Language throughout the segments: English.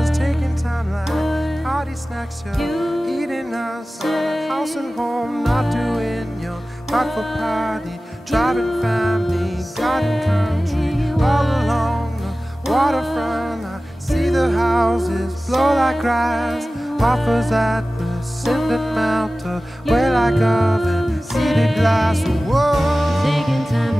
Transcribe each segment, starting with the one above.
was taking time like party snacks, you're eating us house and home, not doing your part for party, driving family, garden country, all along the waterfront. I see the houses blow like grass, offers at the cinder melt away like oven, heated glass. Whoa. Taking time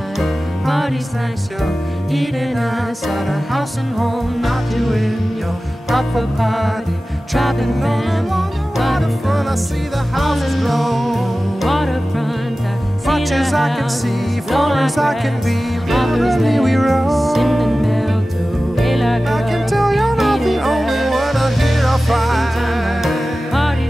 like party snacks, you're eating us at a house and home, not doing your part for party, driving family, the waterfront. I see the houses glow. waterfront. I Much as I can see, far as I can be, merrily we roll. cinnamon melt away like I can tell you're not the only one I hear I find. Party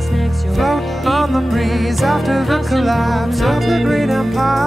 snacks, you're Float on the breeze after the collapse of the great empire.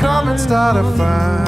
Come and start a fire.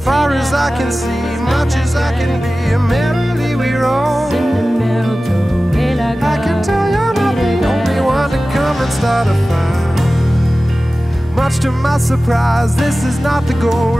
Far as I can see, much as I can be, merrily we roll. cinnamon melt away like I can tell you're not the only one to come and start a fire. Much to my surprise, this is not the goal